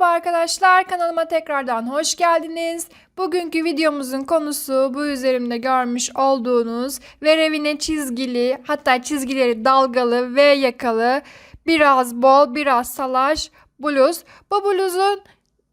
Merhaba arkadaşlar kanalıma tekrardan hoş geldiniz. Bugünkü videomuzun konusu bu üzerimde görmüş olduğunuz verevine çizgili hatta çizgileri dalgalı ve yakalı biraz bol biraz salaş bluz. Bu bluzun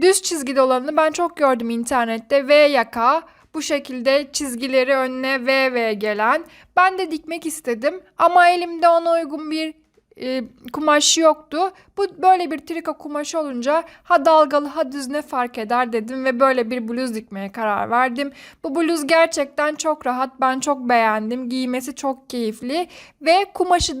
düz çizgili olanını ben çok gördüm internette V yaka bu şekilde çizgileri önüne V V gelen. Ben de dikmek istedim ama elimde ona uygun bir e, kumaş yoktu. Bu böyle bir triko kumaşı olunca ha dalgalı ha düz ne fark eder dedim ve böyle bir bluz dikmeye karar verdim. Bu bluz gerçekten çok rahat. Ben çok beğendim. Giymesi çok keyifli ve kumaşı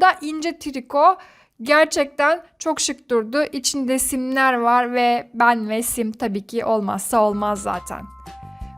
da ince triko. Gerçekten çok şık durdu. İçinde simler var ve ben ve sim tabii ki olmazsa olmaz zaten.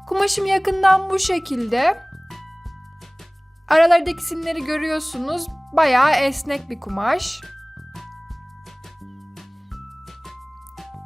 Kumaşım yakından bu şekilde. Aralardaki simleri görüyorsunuz. Bayağı esnek bir kumaş.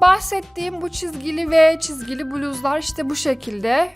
Bahsettiğim bu çizgili ve çizgili bluzlar işte bu şekilde.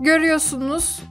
Görüyorsunuz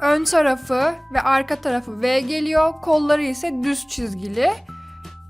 ön tarafı ve arka tarafı V geliyor. Kolları ise düz çizgili.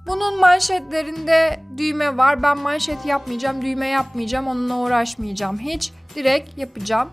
Bunun manşetlerinde düğme var. Ben manşet yapmayacağım, düğme yapmayacağım. Onunla uğraşmayacağım hiç. Direkt yapacağım.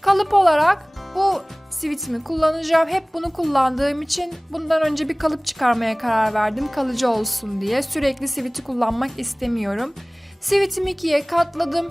Kalıp olarak bu sivitimi kullanacağım. Hep bunu kullandığım için bundan önce bir kalıp çıkarmaya karar verdim. Kalıcı olsun diye. Sürekli siviti kullanmak istemiyorum. Sivitimi ikiye katladım.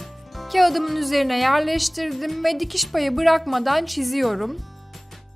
Kağıdımın üzerine yerleştirdim ve dikiş payı bırakmadan çiziyorum.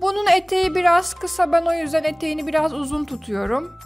Bunun eteği biraz kısa. Ben o yüzden eteğini biraz uzun tutuyorum.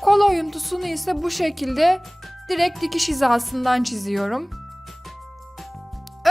Kol oyuntusunu ise bu şekilde direkt dikiş hizasından çiziyorum.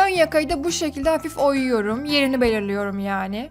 Ön yakayı da bu şekilde hafif oyuyorum. Yerini belirliyorum yani.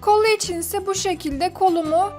Kolu için ise bu şekilde kolumu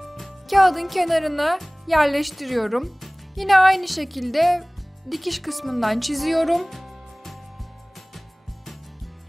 kağıdın kenarına yerleştiriyorum. Yine aynı şekilde dikiş kısmından çiziyorum.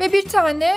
Ve bir tane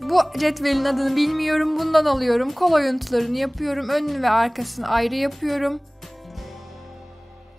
bu cetvelin adını bilmiyorum. Bundan alıyorum. Kol oyuntularını yapıyorum. Önünü ve arkasını ayrı yapıyorum.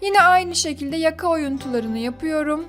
Yine aynı şekilde yaka oyuntularını yapıyorum.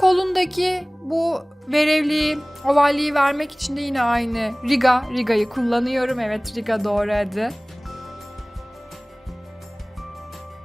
Kolundaki bu verevliği, ovalliği vermek için de yine aynı riga, rigayı kullanıyorum. Evet riga doğru adı.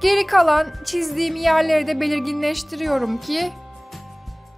Geri kalan çizdiğim yerleri de belirginleştiriyorum ki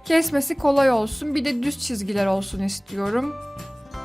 kesmesi kolay olsun. Bir de düz çizgiler olsun istiyorum.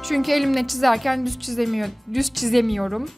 Çünkü elimle çizerken düz çizemiyor, düz çizemiyorum.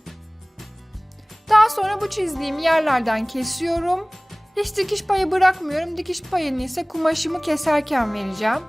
Daha sonra bu çizdiğim yerlerden kesiyorum. Hiç dikiş payı bırakmıyorum. Dikiş payını ise kumaşımı keserken vereceğim.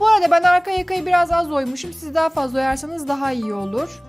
Bu arada ben arka yakayı biraz az oymuşum. Siz daha fazla oyarsanız daha iyi olur.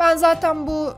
Ben zaten bu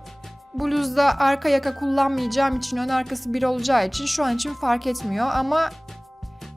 bluzda arka yaka kullanmayacağım için ön arkası bir olacağı için şu an için fark etmiyor ama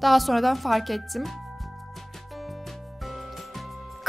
daha sonradan fark ettim.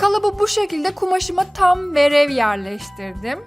Kalıbı bu şekilde kumaşıma tam verev yerleştirdim.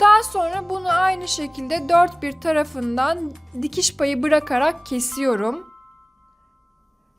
Daha sonra bunu aynı şekilde dört bir tarafından dikiş payı bırakarak kesiyorum.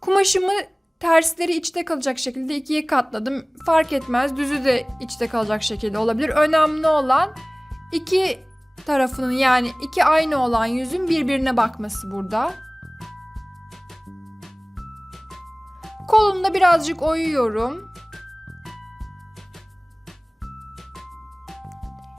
Kumaşımı tersleri içte kalacak şekilde ikiye katladım. Fark etmez düzü de içte kalacak şekilde olabilir. Önemli olan iki tarafının yani iki aynı olan yüzün birbirine bakması burada. Kolunda birazcık oyuyorum.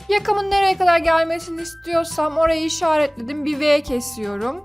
Yakamın nereye kadar gelmesini istiyorsam orayı işaretledim. Bir V kesiyorum.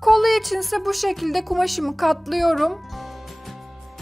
Kolu içinse bu şekilde kumaşımı katlıyorum.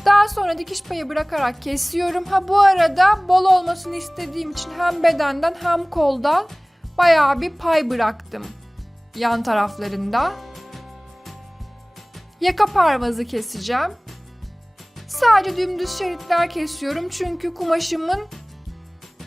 Daha sonra dikiş payı bırakarak kesiyorum. Ha bu arada bol olmasını istediğim için hem bedenden hem koldan bayağı bir pay bıraktım yan taraflarında. Yaka parmazı keseceğim. Sadece dümdüz şeritler kesiyorum çünkü kumaşımın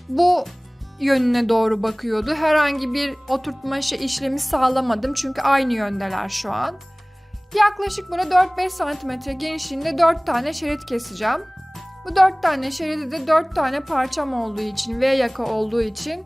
bu yönüne doğru bakıyordu. Herhangi bir oturtma işlemi sağlamadım çünkü aynı yöndeler şu an. Yaklaşık burada 4-5 cm genişliğinde 4 tane şerit keseceğim. Bu 4 tane şeridi de 4 tane parçam olduğu için V yaka olduğu için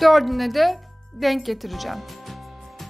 dördüne de denk getireceğim.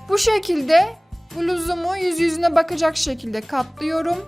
Bu şekilde bluzumu yüz yüzüne bakacak şekilde katlıyorum.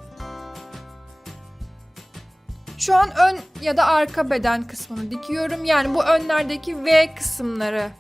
Şu an ön ya da arka beden kısmını dikiyorum. Yani bu önlerdeki V kısımları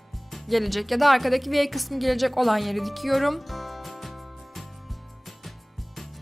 gelecek ya da arkadaki V kısmı gelecek olan yeri dikiyorum.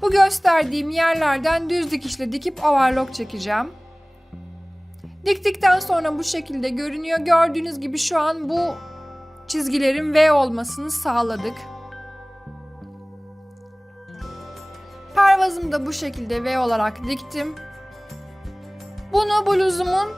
Bu gösterdiğim yerlerden düz dikişle dikip overlock çekeceğim. Diktikten sonra bu şekilde görünüyor. Gördüğünüz gibi şu an bu çizgilerin V olmasını sağladık. Pervazımı da bu şekilde V olarak diktim. Bunu bluzumun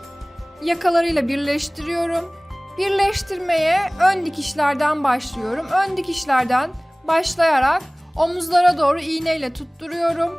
yakalarıyla birleştiriyorum. Birleştirmeye ön dikişlerden başlıyorum. Ön dikişlerden başlayarak omuzlara doğru iğneyle tutturuyorum.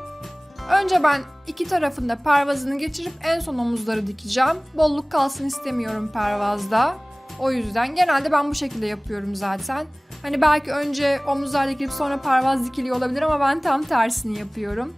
Önce ben iki tarafında pervazını geçirip en son omuzları dikeceğim. Bolluk kalsın istemiyorum pervazda. O yüzden genelde ben bu şekilde yapıyorum zaten. Hani belki önce omuzlar dikilip sonra pervaz dikiliyor olabilir ama ben tam tersini yapıyorum.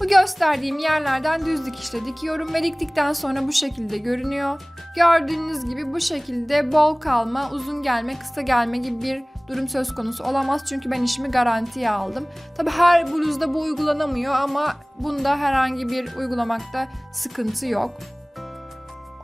Bu gösterdiğim yerlerden düz dikişle dikiyorum ve diktikten sonra bu şekilde görünüyor. Gördüğünüz gibi bu şekilde bol kalma, uzun gelme, kısa gelme gibi bir durum söz konusu olamaz. Çünkü ben işimi garantiye aldım. Tabi her bluzda bu uygulanamıyor ama bunda herhangi bir uygulamakta sıkıntı yok.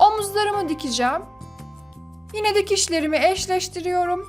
Omuzlarımı dikeceğim. Yine dikişlerimi eşleştiriyorum.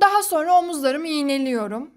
Daha sonra omuzlarımı iğneliyorum.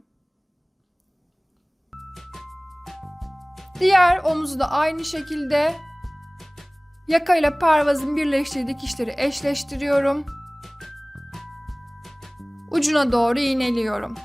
Diğer omuzu da aynı şekilde yaka ile pervazın birleştiği dikişleri eşleştiriyorum. Ucuna doğru iğneliyorum.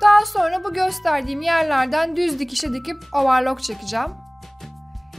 Daha sonra bu gösterdiğim yerlerden düz dikişe dikip overlock çekeceğim.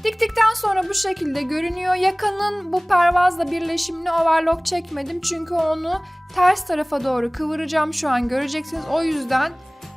Diktikten sonra bu şekilde görünüyor. Yakanın bu pervazla birleşimini overlock çekmedim. Çünkü onu ters tarafa doğru kıvıracağım. Şu an göreceksiniz. O yüzden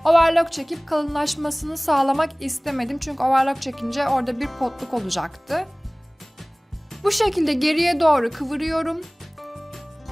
overlock çekip kalınlaşmasını sağlamak istemedim. Çünkü overlock çekince orada bir potluk olacaktı. Bu şekilde geriye doğru kıvırıyorum.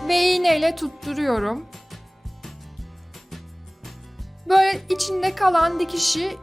Ve iğneyle tutturuyorum. Böyle içinde kalan dikişi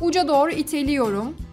uca doğru iteliyorum.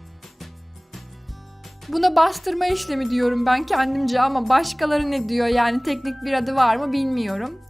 Buna bastırma işlemi diyorum ben kendimce ama başkaları ne diyor yani teknik bir adı var mı bilmiyorum.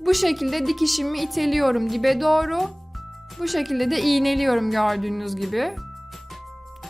Bu şekilde dikişimi iteliyorum dibe doğru. Bu şekilde de iğneliyorum gördüğünüz gibi.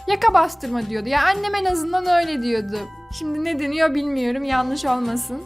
Yaka bastırma diyordu. Ya annem en azından öyle diyordu. Şimdi ne deniyor bilmiyorum yanlış olmasın.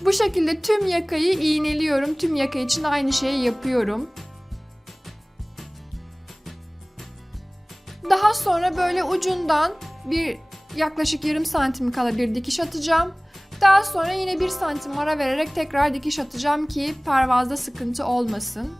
Bu şekilde tüm yakayı iğneliyorum. Tüm yaka için aynı şeyi yapıyorum. Daha sonra böyle ucundan bir yaklaşık yarım santim kala bir dikiş atacağım. Daha sonra yine bir santim ara vererek tekrar dikiş atacağım ki pervazda sıkıntı olmasın.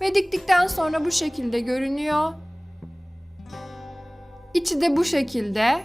Ve diktikten sonra bu şekilde görünüyor. İçi de bu şekilde.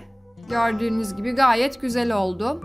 Gördüğünüz gibi gayet güzel oldu.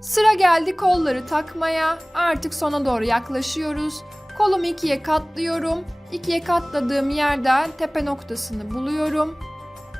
Sıra geldi kolları takmaya. Artık sona doğru yaklaşıyoruz. Kolumu ikiye katlıyorum. İkiye katladığım yerden tepe noktasını buluyorum.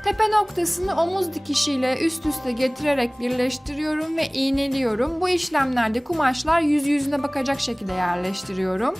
Tepe noktasını omuz dikişiyle üst üste getirerek birleştiriyorum ve iğneliyorum. Bu işlemlerde kumaşlar yüz yüzüne bakacak şekilde yerleştiriyorum.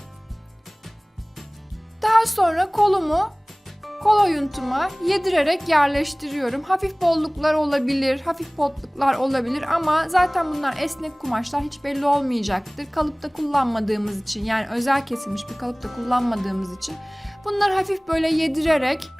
Daha sonra kolumu kol oyuntuma yedirerek yerleştiriyorum. Hafif bolluklar olabilir, hafif potluklar olabilir ama zaten bunlar esnek kumaşlar hiç belli olmayacaktır. Kalıpta kullanmadığımız için yani özel kesilmiş bir kalıpta kullanmadığımız için bunları hafif böyle yedirerek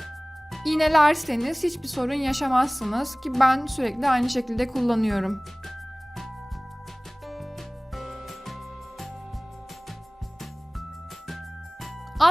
iğnelerseniz hiçbir sorun yaşamazsınız ki ben sürekli aynı şekilde kullanıyorum.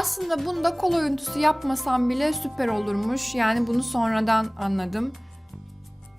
Aslında bunda kol oyuntusu yapmasam bile süper olurmuş. Yani bunu sonradan anladım.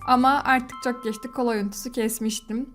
Ama artık çok geçti kol oyuntusu kesmiştim.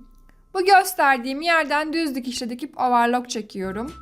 Bu gösterdiğim yerden düz dikişle dikip overlock çekiyorum.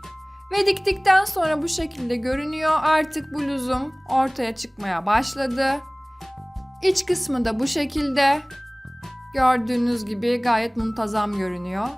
Ve diktikten sonra bu şekilde görünüyor. Artık bluzum ortaya çıkmaya başladı. İç kısmı da bu şekilde. Gördüğünüz gibi gayet muntazam görünüyor.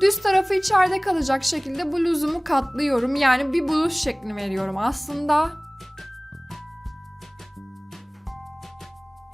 Düz tarafı içeride kalacak şekilde bluzumu katlıyorum. Yani bir bluz şeklini veriyorum aslında.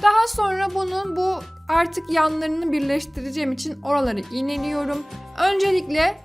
Daha sonra bunun bu artık yanlarını birleştireceğim için oraları iğneliyorum. Öncelikle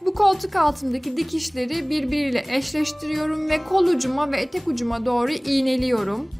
bu koltuk altındaki dikişleri birbiriyle eşleştiriyorum ve kol ucuma ve etek ucuma doğru iğneliyorum.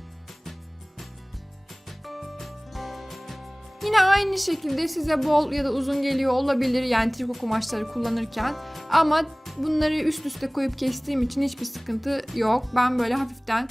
Yine aynı şekilde size bol ya da uzun geliyor olabilir yani triko kumaşları kullanırken ama bunları üst üste koyup kestiğim için hiçbir sıkıntı yok. Ben böyle hafiften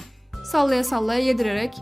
sallaya sallaya yedirerek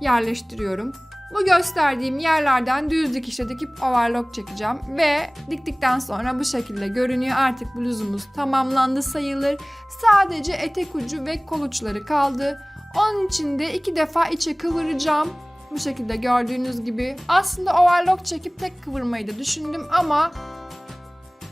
yerleştiriyorum. Bu gösterdiğim yerlerden düz dikişle dikip overlock çekeceğim ve diktikten sonra bu şekilde görünüyor. Artık bluzumuz tamamlandı sayılır. Sadece etek ucu ve kol uçları kaldı. Onun için de iki defa içe kıvıracağım. Bu şekilde gördüğünüz gibi. Aslında overlock çekip tek kıvırmayı da düşündüm ama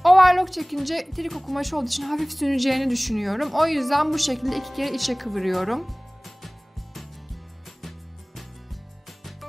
overlock çekince triko kumaşı olduğu için hafif süneceğini düşünüyorum. O yüzden bu şekilde iki kere içe kıvırıyorum.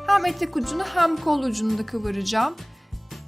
Hem etek ucunu hem kol ucunu da kıvıracağım.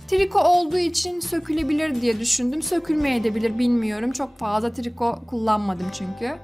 Triko olduğu için sökülebilir diye düşündüm. Sökülmeyebilir bilmiyorum. Çok fazla triko kullanmadım çünkü.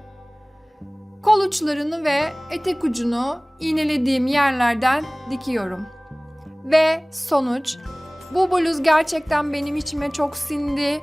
Kol uçlarını ve etek ucunu iğnelediğim yerlerden dikiyorum. Ve sonuç. Bu bluz gerçekten benim içime çok sindi.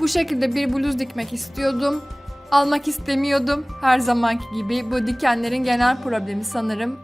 Bu şekilde bir bluz dikmek istiyordum. Almak istemiyordum. Her zamanki gibi bu dikenlerin genel problemi sanırım.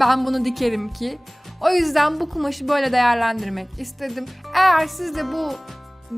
Ben bunu dikerim ki. O yüzden bu kumaşı böyle değerlendirmek istedim. Eğer siz de bu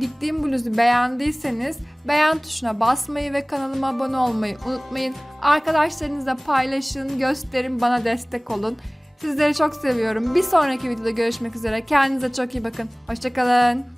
diktiğim bluzu beğendiyseniz beğen tuşuna basmayı ve kanalıma abone olmayı unutmayın. Arkadaşlarınızla paylaşın, gösterin, bana destek olun. Sizleri çok seviyorum. Bir sonraki videoda görüşmek üzere. Kendinize çok iyi bakın. Hoşçakalın.